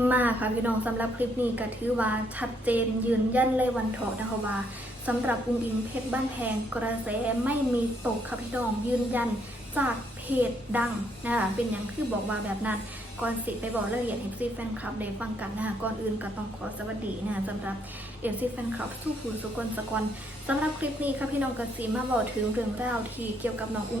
มาค่ะพี่น้องสำหรับคลิปนี้ก็ถือว่าชัดเจนยืนยันเลยวันถาะนะคะว่าสำหรับอุ้งอิงเพชรบ้านแพงกระแสไม่มีตกค่ะพี่น้องยืนยันจากเพจดังนะคะเป็นอย่างคือบอกว่าแบบนั้นก่อนสิไปบอกรายละเอียดเอฟซีแฟนคลับได้ฟังกันนะคะก่อนอื่นก็ต้องขอสวัสดีนะคะสำหรับเอฟซีแฟนคลับสู้ผู้สุกลสกลสำหรับคลิปนี้ค่ะพี่น้องกสีมาบอกถึงเรื่องราวที่เกี่ยวกับน้องอุ้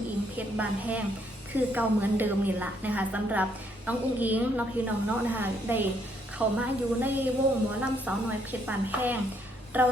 งอิงเพชรบานแห้งคือเก่าเหมือนเดิมนี่แหละนะคะสำหรับ น้องอุ้งอิงน้องพี่น้องเนาะนะคะได้เขามาอยู่ในวงหมอลำสาวน้อยเพชรบานแห้ง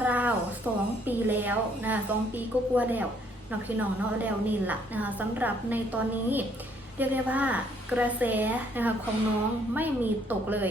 ราวๆสองปีแล้วนะคะสองปีก็กลัวแล้วน้องพี่น้องเนาะแล้วนี่แหละนะคะสำหรับในตอนนี้ เรียกได้ว่ากระแสนะคะของน้องไม่มีตกเลย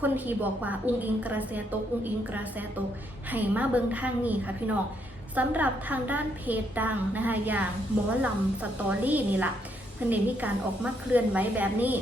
คนที่บอกว่าอุ้งอิงกระแสตกอุ้งอิงกระแสตกให้มาเบิงทางนี้ค่ะพี่น้องสำหรับทางด้านเพจดังนะคะอย่างหมอลำสตอรี่นี่แหละเพื่อนได้มีการออกมาเคลื่อนไหวแบบนี้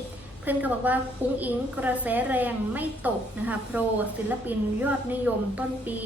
เพื่อนก็บอกว่าอุ้งอิงกระแสแรงไม่ตกนะคะโปรศิลปินยอดนิยมต้นปี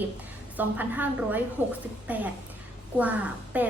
2568 กว่า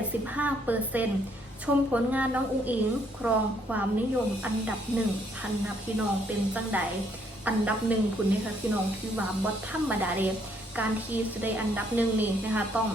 85เปอร์เซ็นต์ชมผลงานน้องอุ้งอิง ครองความนิยมอันดับหนึ่งพันนับพี่น้องเป็นจังใดอันดับหนึ่งคุณนะคะพี่น้องที่ว่าบอธรรมดาเดการที่จะได้อันดับหนึ่งนี่นะคะต้อง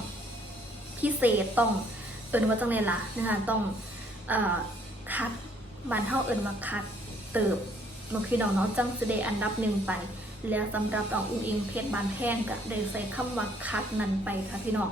พิเศษต้องเอินว่าจังไดล่ะนะคะต้องอคัดบานเท่าเอินว่าคัด เติบน้องพี่น้องเนาะจังจะได้อันดับหนึ่งไป แล้วสำหรับน้องอุ้งอิงเพชรบานแพงก็ได้ใส่คำว่าคัดนั้นไปค่ะพี่น้อง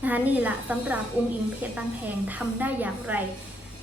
นะคะนี่แหละสำหรับองค์อิงเพชรบ้านแพงทำได้อย่างไร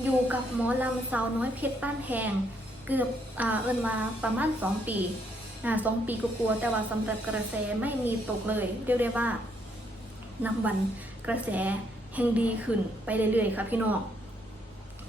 อยู่กับหมอลำสาวน้อยเพชรบ้านแพงเกือบอ่าเอินมาประมาณ 2 ปีนะสองปีก็กลัวแต่ว่าสำหรับกระแสไม่มีตกเลย เรียกได้ว่านับวันกระแสแห่งดีขึ้นไปเรื่อยๆค่ะพี่น้อง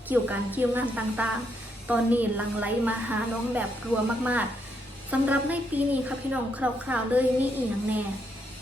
เกี่ยวกันคิวงานต่างๆ ตอนนี้ลังไหลมาหาน้องแบบรัวมากๆสำหรับในปีนี้ค่ะพี่น้องคร่าวๆเลยมีอีกอย่างแน่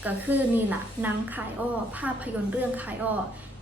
ก็คือนี่แหละหนังขายอ้อ ภาพยนตร์เรื่องขายอ้อ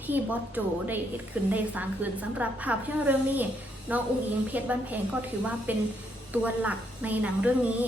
ที่บอสโจได้เห็ดขึ้นได้สร้างขึ้นสำหรับภาพยนตร์เรื่องนี้ น้องอุ้งอิงเพชรบ้านแพงก็ถือว่าเป็นตัวหลักในหนังเรื่องนี้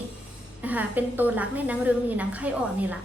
นะคะเป็นตัวหลักในหนังเรื่องนี้หนังขายอ้อนี่แหละ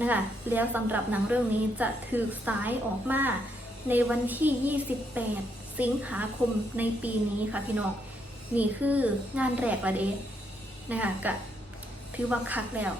นะคะแล้วสำหรับหนังเรื่องนี้จะถือสายออกมาในวันที่ 28 สิงหาคมในปีนี้ค่ะพี่น้องนี่คืองานแรกละเดนะคะก็ถือว่าคักแล้ว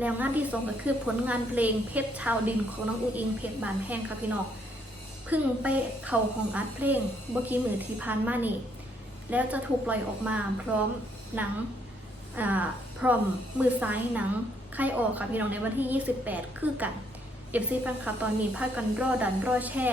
แล้วงานที่สองก็คือผลงานเพลงเพชรชาวดินของน้องอุ้งอิงเพชรบานแห้งค่ะพี่น้องเพึ่งไปเข้าของอัดเพลงเมื่อกี้มือที่ผ่านมานี่ แล้วจะถูกปล่อยออกมาพร้อมหนังพร้อมมือซ้ายหนังค่ออกค่ะพี่น้องในวันที่ 28 คือกันเอฟซีแฟนคลับตอนนี้พากันรอดันรอแช่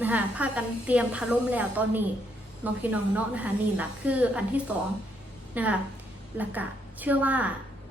นะคะพากันเตรียมถล่มแล้วตอนนี้น้องพี่น้องเนาะนะคะนี่แหละคืออันที่สองนะคะล้วก็เชื่อว่า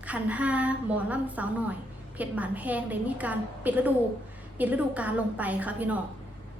คันห้าหมอลำสาวหน่อยเพชรบานแพงได้มีการปิดฤดูปิดฤดูการลงไปค่ะพี่น้อง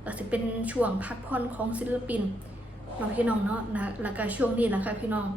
ก็จะเป็นช่วงพักผ่อนของศิลปินน้องพี่น้องเนาะนะแล้วก็ช่วงนี้แหละค่ะพี่น้อง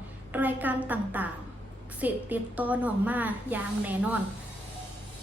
รายการต่างๆ สิติดต่อน้องมาอย่างแน่นอน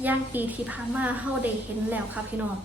ย่างปีที่ผ่านมาเฮาได้เห็นแล้วค่ะพี่น้อง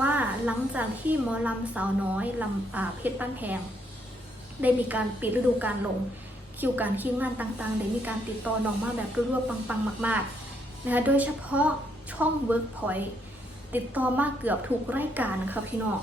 ว่าหลังจากที่หมอลำสาวน้อยลำเพชรบ้านแพง ได้มีการปิดฤดูการลง คิวการคิวงานต่างๆ ได้มีการติดต่อน้องมาแบบรัวๆปังๆ มากๆนะคะโดยเฉพาะช่อง Workpoint ติดต่อมากเกือบทุกรายการค่ะพี่น้อง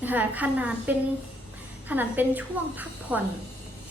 นะคะขนาดเป็นขนาดเป็นช่วงพักผ่อน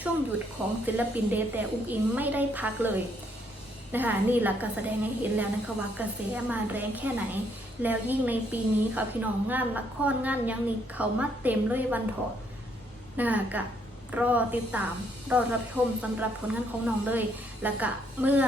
ช่วงหยุดของศิลปินเดย์แต่อุ้งอิงไม่ได้พักเลยนะคะนี่หละก็แสดงให้เห็นแล้วนะคะว่ากระแสมาแรงแค่ไหน แล้วยิ่งในปีนี้ค่ะพี่น้องงานละครงานยังนี่เขามาเต็มเลยวันถาะนะคะกะรอติดตามรอรับชมสำหรับผลงานของน้องเลย แล้วก็เมื่อ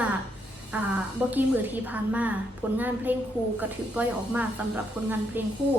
อ่บกี้มือที่ผ่านมา ผลงานเพลงคู่ก็ถือปล่อยออกมาสำหรับผลงานเพลงคู่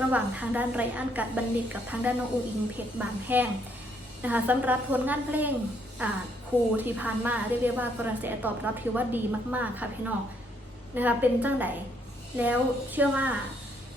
ระหว่างทางด้านไรอันกัดบัณฑิตกับทางด้านน้องอุงอิงเพชรบางแห้งนะคะสำหรับผลงานเพลงคู่ที่ผ่านมาเรียกได้ว่ากระแสตอบรับถือว่าดีมากๆค่ะพี่น้องนะคะเป็นจังได แล้วเชื่อว่า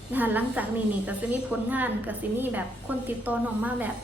นะคะหลังจากนี้นี่ก็จะมีผลงานก็จะมีแบบคนติดต่อน้องมาแบบ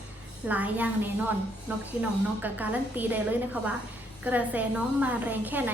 หลายอย่างแน่นอนนอกพี่น้องนอกกับการันตีได้เลยนะคะว่ากระแสน้องมาแรงแค่ไหน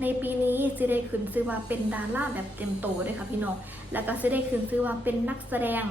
ในปีนี้สิได้ขึ้นซื้อว่าเป็นดาราแบบเต็มโตด้วยค่ะพี่น้องแล้วก็สิได้ขึ้นซื้อว่าเป็นนักแสดง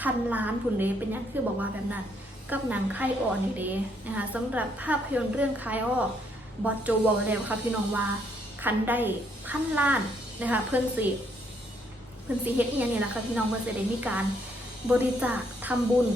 พันล้านผุนเดเป็นยังคือบอกว่าแบบนั้นกับหนังค่ายอ่อนนี่เดนะคะสำหรับภาพยนตร์เรื่องค่อ้อบอสโจวอลแล้วค่ะพี่น้องว่าคันได้พันล้านนะคะเพื่อนสิ พื่นสิเฮ็ดอหย่างนี้แหละค่ะพี่น้องเมื่อจะได้มีการบริจาคทำบุญ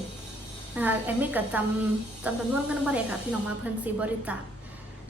นะคะแอมมี่ก็จำจำจำนวนเงินบ่ได้ค่ะพี่น้องมาเพิ่นสิบริจาค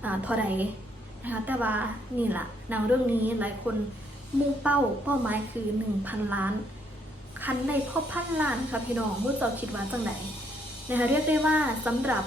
อ่าเท่าใดนะคะแต่ว่านี่แหละหนังเรื่องนี้หลายคนมุ่งเป้าเป้าหมายคือ 1,000 ล้าน คันในพ่อพันล้านค่ะพี่น้องมุ้เจ้าคิดว่าจังไหนนะคะเรียกได้ว่าสำหรับ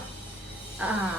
อ่า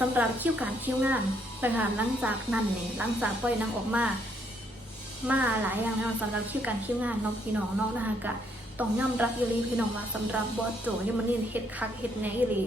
สำหรับคิวการคิวงานนะคะหลังจากนั้นเนี่ยหลังจากปล่อยนังออกมา มาหลายอย่างแล้วสำหรับคิวการคิวงานน้องพี่น้องน้องนะคะกะต้องยอมรับอีหลีพี่น้องว่าสำหรับบอสโจยมันนี่เฮ็ดคักเฮ็ดแหนอีหลี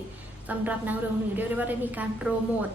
สำหรับนังเรืองหนี้เรียกได้ว่าได้มีการโปรโมท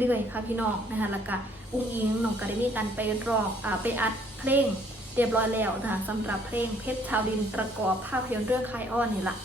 เรื่อยๆค่ะพี่น้องนะคะแล้วก็อุ้งอิงน้องก็ได้มีการไปร้องอ่าไปอัดเพลงเรียบร้อยแล้วนะคะสำหรับเพลงเพชรชาวดินประกอบภาพยนตร์เรื่องคายอ้อนนี่แหละ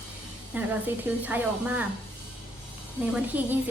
นะคะก็สิถือใช้ออกมาในวันที่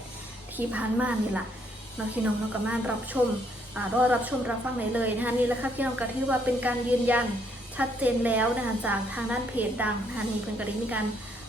28 ที่ผ่านมานี่แหละน้องพี่น้องน้องก็มารับชม รอรับชมรับฟังได้เลยนะคะนี่แหละค่ะพี่น้องก็ถือว่าเป็นการยืนยันชัดเจนแล้วนะคะจากทางด้านเพจดังนะคะนี่เพิ่นก็ได้มีการ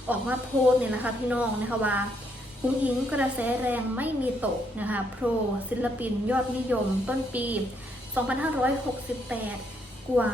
ออกมาโพสเนี่ยนะคะพี่น้องนะคะว่าอุ้งอิงกระแสแรงไม่มีตกนะคะโปรศิลปินยอดนิยมต้นปี 2568 กว่า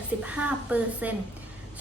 85เปอร์เซ็นต์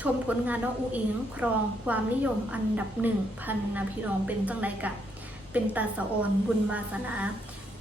ชมผลงานน้องอูอิงครองความนิยมอันดับหนึ่งพันนะพี่น้องเป็นจังไรกะ เป็นตาสะออนบุญวาสนา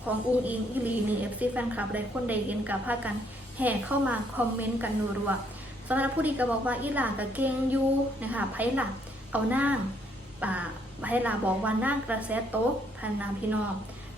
ของอูอิงอิลีนี่เอฟซีแฟนคลับได้คนใดเห็นกับพากันแห่เข้ามาคอมเมนต์กันรัวๆสำหรับผู้ดีก็บอกว่าอีหลากับเก่งยูนะคะไพ่หลักเอานั่งป่าไพ่หลาบอกว่านั่งกระแสโต๊ะพันนาพี่น้อง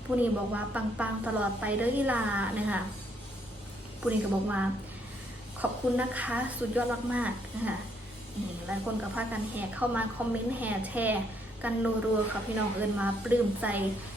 ผู้นี้บอกว่าปังๆตลอดไปเด้ออีหลานะคะผู้นี้ก็บอกว่า ขอบคุณนะคะสุดยอดมากๆนะคะหลายคนก็พากันแห่เข้ามาคอมเมนต์แห่แชร์กันรัวๆค่ะพี่น้องเอินมาปลื้มใจ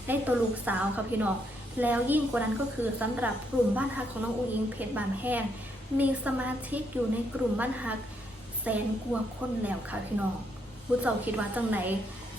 ในตัวลูกสาวค่ะพี่น้อง แล้วยิ่งกว่านั้นก็คือสำหรับกลุ่มบ้านฮักของน้องอุ้งอิงเพจบานแห้ง มีสมาชิกอยู่ในกลุ่มบ้านฮักแสนกว่าคนแล้วค่ะพี่น้องผู้เจ้าคิดว่าจังไหน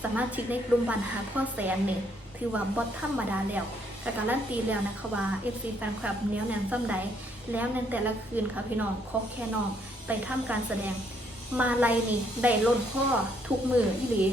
สมาชิกในกลุ่มบ้านฮักพ่อแสนเนี่ยถือว่าบอธรรมดาแล้วแต่การันตีแล้วนะคะว่า FC แฟนคลับเนียวแน่นซ้ำใดแล้วในแต่ละคืนค่ะพี่น้องขอแค่น้องไปทำการแสดง มาไลนี่ได้ล้นข้อทุกมืออีหลี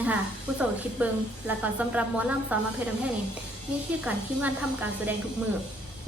นะคะผู้โสคิดเบิงแล้วก็สำหรับหมอลำสาวมาเพชรแห่งนี้นี่คือการที่งานทำการแสดงทุกมือ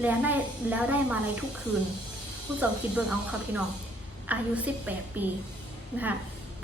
แล้วได้แล้วได้มาไลทุกคืน ผู้โสคิดเบิงเอาค่ะพี่น้องอายุ 18 ปีนะคะ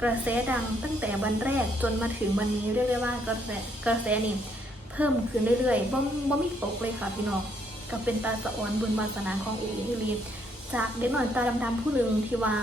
กระแสดังตั้งแต่วันแรกจนมาถึงวันนี้เรียกได้ว่ากระแสกระแสนี่เพิ่มขึ้นเรื่อยๆบ่บ่มีตกเลยค่ะพี่น้องก็เป็นตาสะออนบุญวาสนาของเอลิลีจากเด็กหน่อยตาดำๆผู้หนึ่งที่ว่า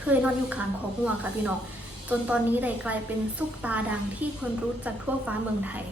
เคยนอนอยู่ขางของหัวค่ะพี่น้อง จนตอนนี้ได้กลายเป็นซุปตาดังที่คนรู้จักทั่วฟ้าเมืองไทย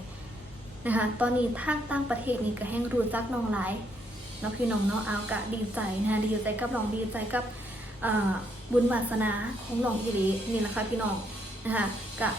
นะคะตอนนี้ทางต่างประเทศนี่ก็แห้งรู้จักน้องหลายเนาะพี่น้องเนาะเอากะดีใจนะคะดีใจกับน้องดีใจกับบุญวาสนาของน้องอีหลีนี่แหละค่ะพี่น้องนะคะกะ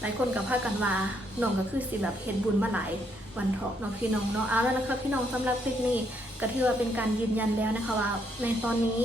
หลายคนกับพากันว่าน้องก็คือสิแบบเห็นบุญมาหลายวันเถาะเนาะพี่น้องเนาะเอาแล้วนะครับพี่น้องสำหรับคลิปนี้ก็ถือว่าเป็นการยืนยันแล้วนะคะว่าในตอนนี้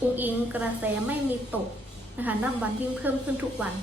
อุ้งอิงกระแสไม่มีตก นะคะนับวันยิ่งเพิ่มขึ้นทุกวัน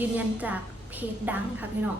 ยืนยันจากเพจดังค่ะพี่น้อง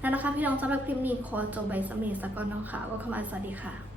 นั่นนะคะพี่น้องสำหรับคลิปนี้ขอจบใบสำเนียงสกอนน้องค่ะก็เข้ามาสวัสดีค่ะ